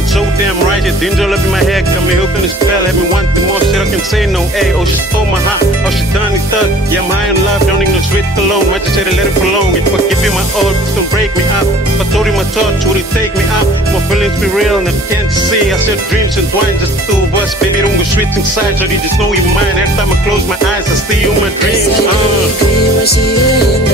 looking so damn dinner all up in my head, got me hooked on the spell. Have me wanting more shit, I can say no. Hey, oh, she stole my heart, oh, she done it thug. Yeah, I'm high in love, don't need no sweet cologne. Might just say to let it prolong. If I give you my all, please don't break me up. If I told you my thoughts, would it take me up? My feelings be real and I can't see. I said dreams and wine, just the two of us. Baby, don't go sweet inside, so you just know you're mine. Every time I close my eyes, I see you in my dreams. I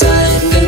Uh.